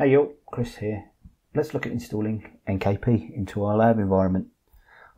Hey yo, Chris here. Let's look at installing NKP into our lab environment.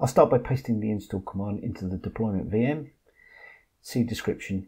I'll start by pasting the install command into the deployment VM. See description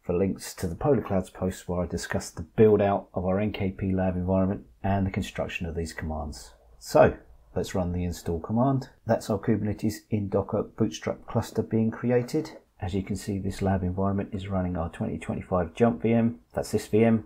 for links to the Polar Clouds post where I discuss the build out of our NKP lab environment and the construction of these commands. So let's run the install command. That's our Kubernetes in Docker Bootstrap cluster being created. As you can see, this lab environment is running our 2025 jump VM. That's this VM,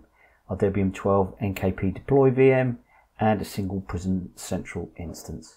our Debian 12 NKP deploy VM, and a single Prism Central instance.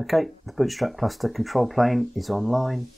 Okay, the Bootstrap cluster control plane is online.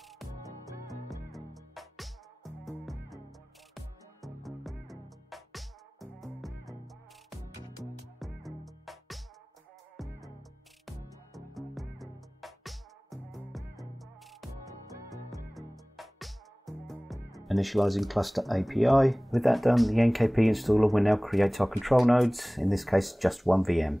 Initializing cluster API. With that done, the NKP installer will now create our control nodes, in this case just one VM.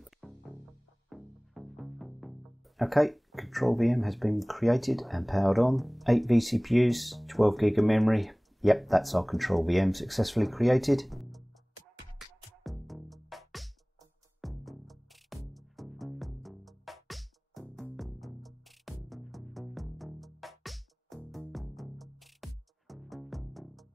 Okay, control VM has been created and powered on. 8 vCPUs, 12 gig of memory. Yep, that's our control VM successfully created.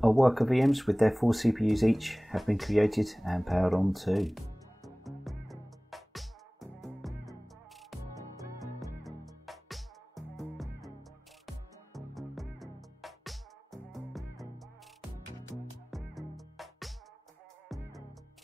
Our worker VMs with their 4 CPUs each have been created and powered on too.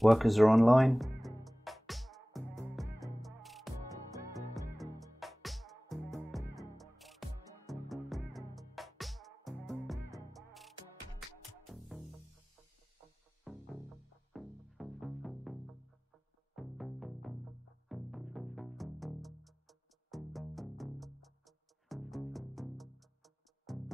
Workers are online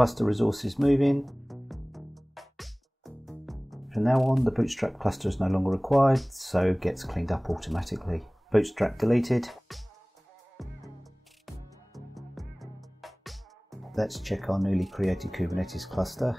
cluster resources moving. From now on, the Bootstrap cluster is no longer required, so gets cleaned up automatically. Bootstrap deleted. Let's check our newly created Kubernetes cluster.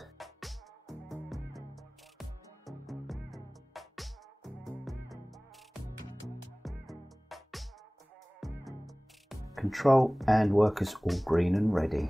Control and workers all green and ready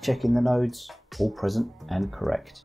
checking the nodes, all present and correct.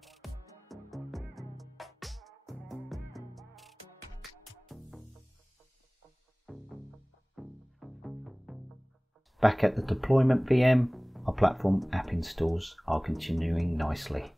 Back at the deployment VM, our platform app installs are continuing nicely.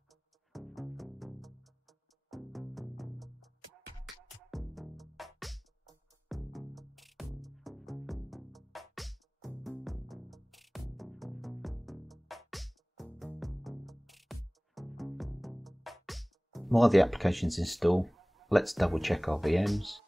While the applications install, let's double check our VMs.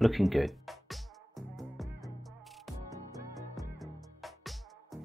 Looking good.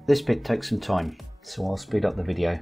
This bit takes some time, so I'll speed up the video.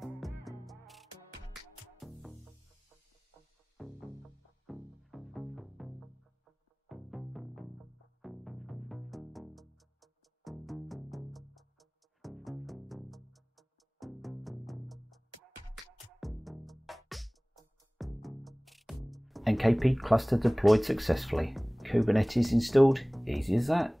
NKP cluster deployed successfully. Kubernetes installed, easy as that.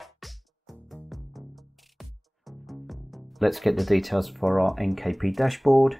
Let's get the details for our NKP dashboard.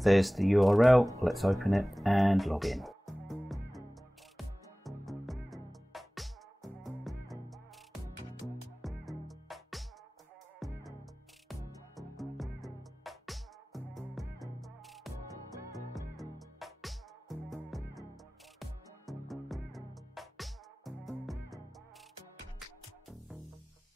There's the URL, let's open it and log in.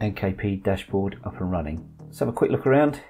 NKP dashboard up and running. Let's have a quick look around.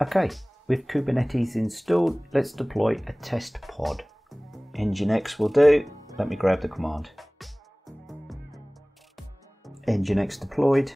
Okay, with Kubernetes installed, let's deploy a test pod. Nginx will do. Let me grab the command. Nginx deployed.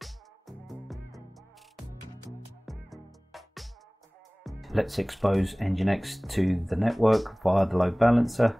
Let's expose Nginx to the network via the load balancer.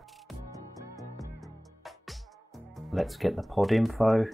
Let's get the pod info.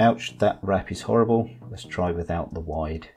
Ouch, that wrap is horrible. Let's try without the wide.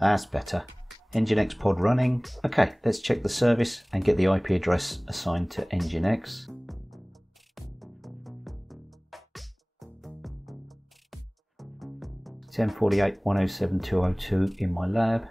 That's better. Nginx pod running. Okay, let's check the service and get the IP address assigned to Nginx. Ten forty eight one oh seven two oh two in my lab.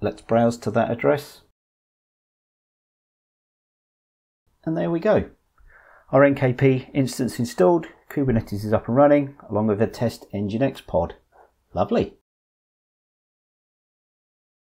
Let's browse to that address. And there we go. Our NKP instance installed, Kubernetes is up and running, along with a test Nginx pod. Lovely.